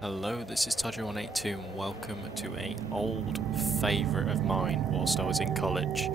Hello, this is Todger182 and welcome to an old favourite of mine whilst I was in college.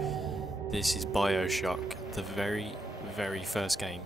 This is Bioshock, the very, very first game.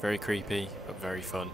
Very creepy, but very fun.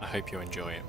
I hope you enjoy it.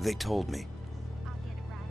They told me.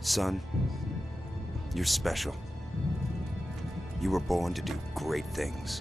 Son, you're special. You were born to do great things.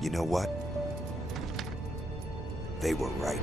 You know what? They were right.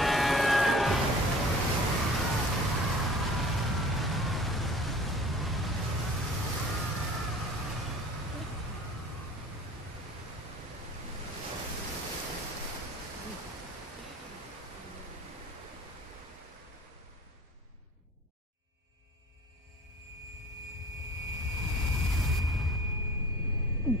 Wow.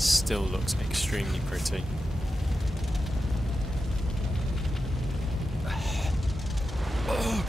Still looks extremely pretty. I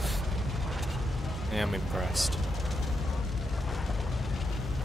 am impressed.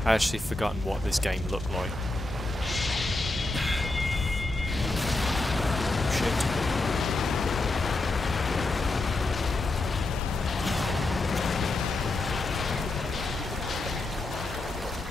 I actually forgotten what this game looked like. Shit.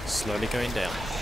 Slowly going down.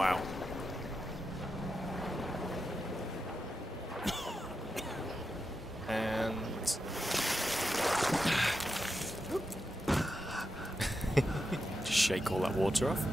Wow. And just shake all that water off.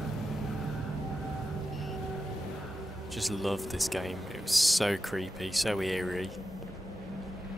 Just love this game. It was so creepy, so eerie,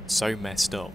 so messed up.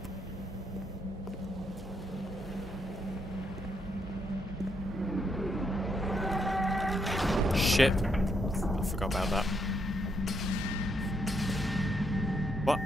Shit. Forgot about that. What?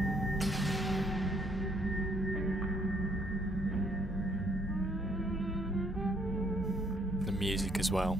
The music as well.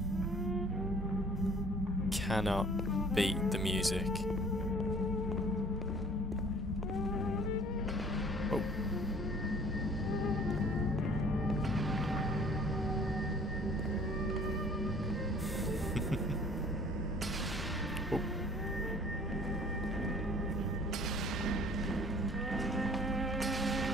Cannot beat the music.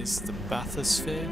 Is the bathysphere.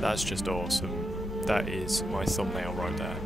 That's just awesome. That is my thumbnail right there.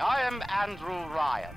I am Andrew Ryan,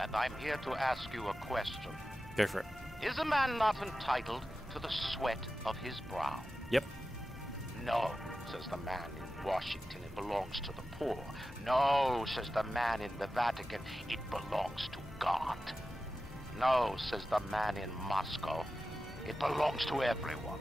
and I'm here to ask you a question. Go for it. Is a man not entitled to the sweat of his brow? Yep. No, says the man in Washington, it belongs to the poor. No, says the man in the Vatican, it belongs to God. No, says the man in Moscow, it belongs to everyone.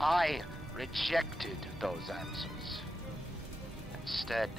I rejected those answers. Instead,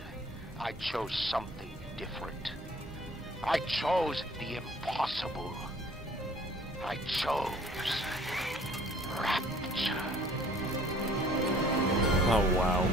I chose something different. I chose the impossible. I chose rapture. Oh wow.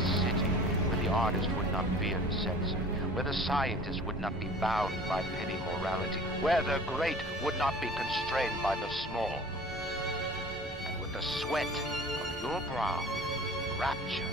City where the artist would not fear the censor, where the scientist would not be bound by petty morality, where the great would not be constrained by the small. The sweat of your brow, rapture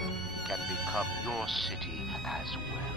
can become your city as well.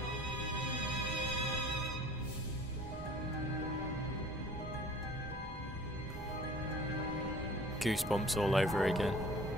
Goosebumps all over again.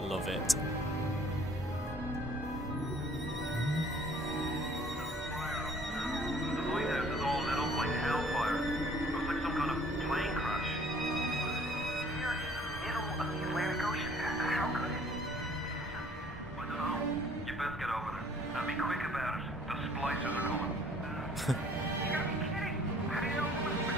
Love it.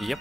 Yep.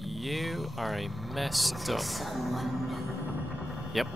You are a messed up. Yep.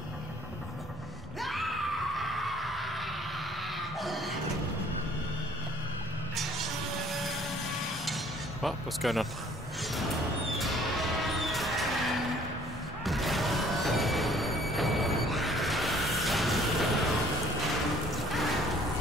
What? What's going on?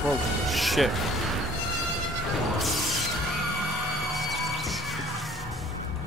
Whoa, shit.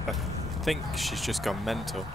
I think she's just gone mental. Would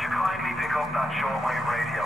you kindly pick up that shortwave radio?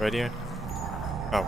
Radio? Oh.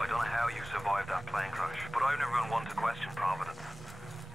I don't know how you survived that plane crash, but I've never been one to question Providence.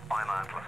I'm Atlas,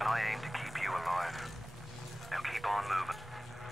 and I aim to keep you alive. Now keep on moving.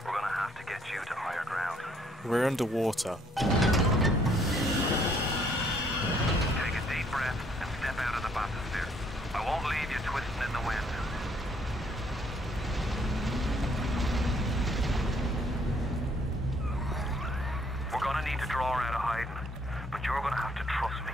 We're gonna have to get you to higher ground. We're underwater. Take a deep breath and step out of the bathysphere. I won't leave you twisting in the wind. We're gonna need to draw her out of hiding, but you're gonna have to trust me.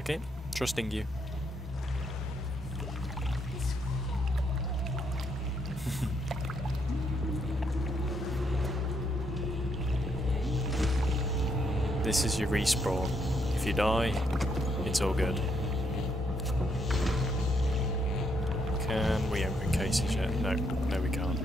Okay, trusting you. Your respawn. If you die, it's all good. Can we open cases yet? No, no we can't.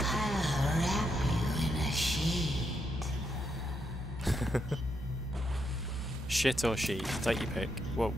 I'll wrap you in a sheet. Shit or sheet? Take your pick. Whoa.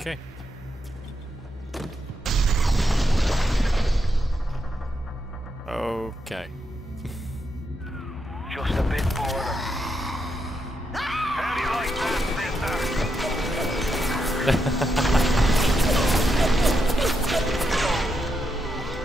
Okay. Okay. Just a bit border. How do you like that, sister?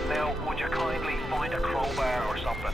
now, would you kindly find a crowbar or something?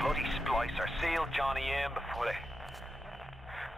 Bloody splicer. Seal Johnny in before they...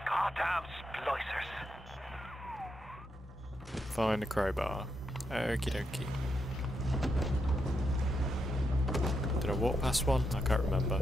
Goddamn splicers. Find a crowbar. Okie dokie. Did I walk past one? I can't remember.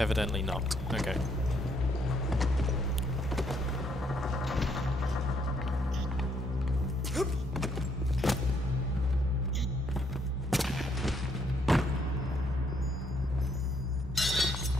Evidently not. Okay.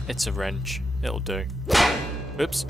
It's a wrench. It'll do. Oops.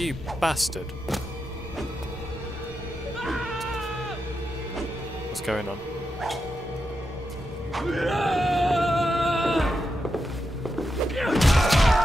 You bastard. What's going on?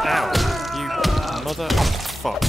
Ow! You mother fuck.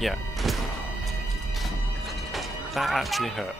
Yeah. That actually hurt.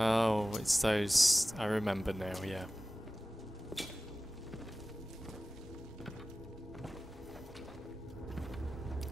Oh, it's those. I remember now, yeah.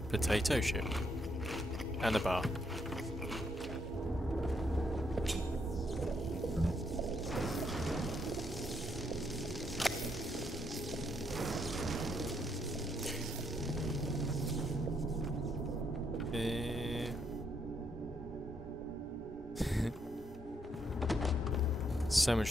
Potato chip. And a bar.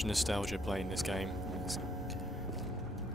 Nostalgia playing this game.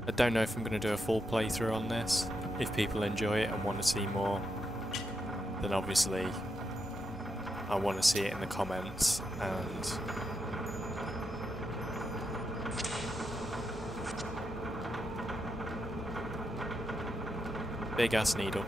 I don't know if I'm going to do a full playthrough on this. If people enjoy it and want to see more, then obviously I want to see it in the comments and big ass needle.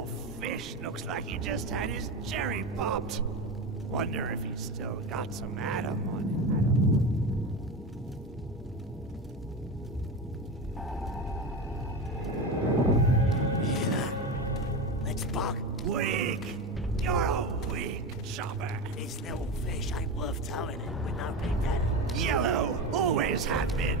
little fish ain't worth towing it with no big daddy. Yellow always have been.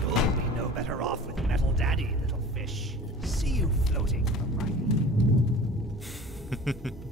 You'll be no better off with metal daddy, little fish. See you floating from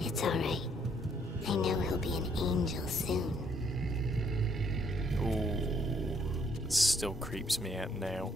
It's alright. I know he'll be an angel soon. Ooh. It still creeps me out now.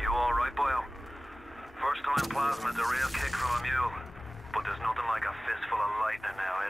You alright, boyo? First time plasmid's a real kick from a mule. But there's nothing like a fistful of lightning now,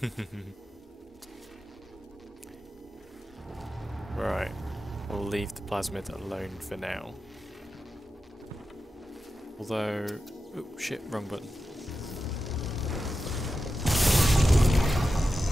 is there? leave the plasmid alone for now. Although... Oh, shit, wrong button.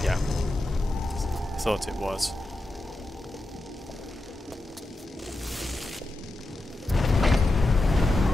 Yeah. Thought it was.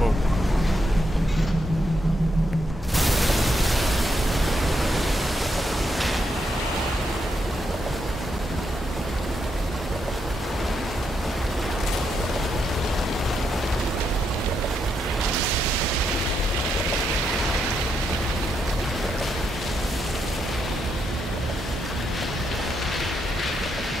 Whoa.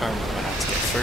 Can't I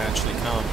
actually can't.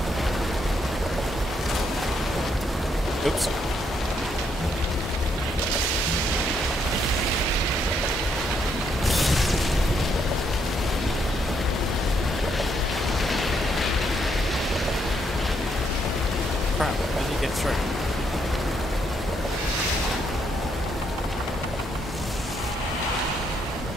Oops.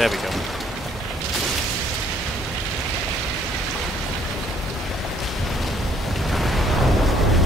There we go.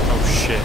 Oh shit.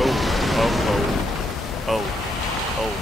Oh, oh, oh, oh, oh.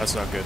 That's not good.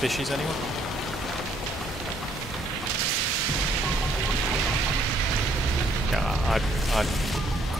Fishies, anyone?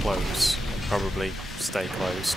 Close. Probably stay closed.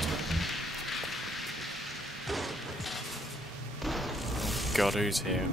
God, who's here?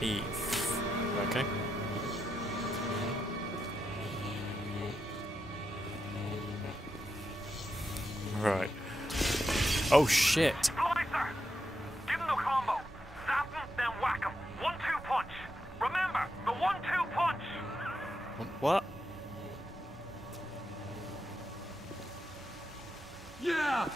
Eve. Okay. Right. Oh shit!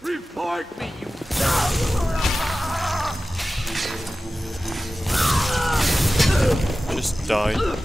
Report me, you Just die.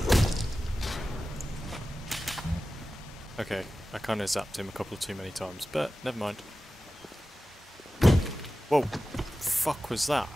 Okay, I kind of zapped him a couple too many times, but never mind. Whoa, fuck was that?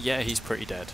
Yeah, he's pretty dead.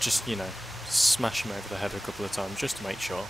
Just, you know, smash him over the head a couple of times just to make sure.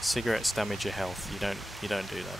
Cigarettes damage your health. You don't you don't do that.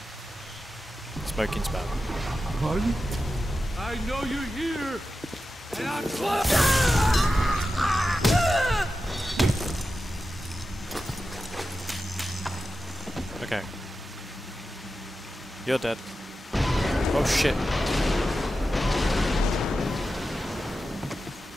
Smoking's bad. Pardon? I know you're here, and I'm glad. Okay. You're dead. Oh shit.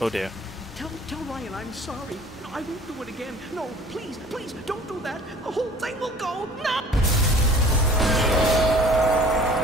Oh dear. Tell, tell Ryan I'm sorry. No, I won't do it again. No, please, please, don't do that. The whole thing will go. No!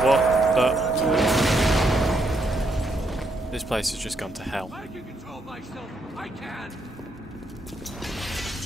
What the This place has just gone to hell. I can control myself. I can.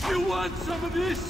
You want some of this?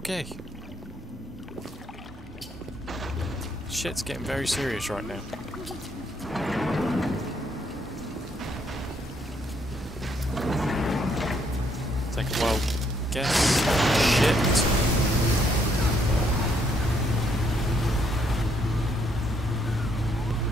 Okay. Shit's getting very serious right now. Take a wild guess. Shit.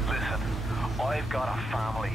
Listen, I've got a family.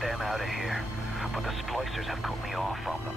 Them out of here. But the splicers have cut me off from them.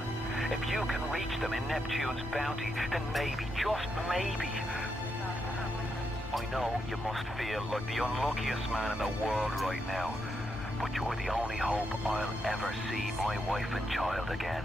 If you can reach them in Neptune's bounty, then maybe, just maybe. I know you must feel like the unluckiest man in the world right now. But you're the only hope I'll ever see my wife and child again.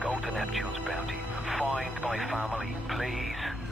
Go to Neptune's bounty. Find my family, please.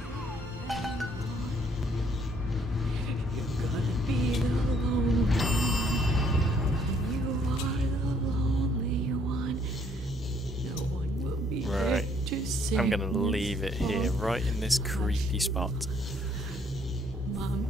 I'm gonna leave it here, right in this creepy spot.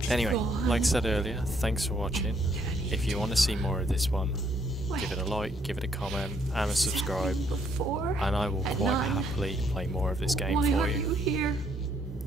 Anyway, like I said earlier, thanks for watching. If you want to see more of this one, give it a like, give it a comment, and a subscribe, and I will quite happily play more of this game for you.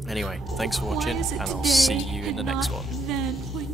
Anyway, thanks for watching, and I'll see you in the next one.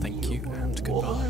Thank you and goodbye.